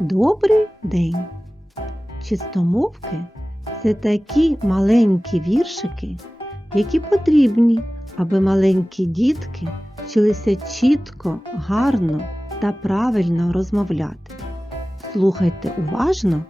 Добрий день! Чистомовки це такі маленькі віршики, які потрібні, аби маленькі дітки вчилися чітко, гарно та правильно розмовляти. Слухайте уважно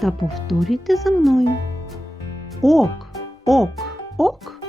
та повторюйте за мною. Ок, ок, ок,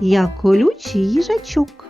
я колючий їжачок.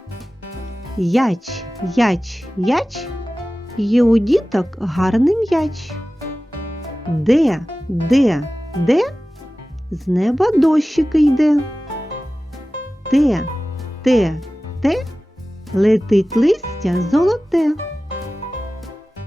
Яч, яч, яч, є у діток гарний м'яч. Де, де, де? З неба дощики йде. Те, те, те, летить листя золоте.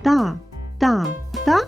Та, та, та,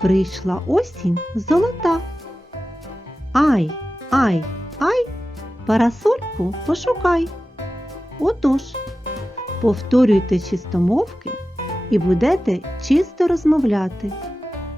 прийшла осінь золота. Ай, ай, ай, парасольку пошукай. Отож, повторюйте чистомовки і будете чисто розмовляти.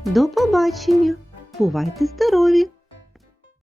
До побачення! Бувайте здорові!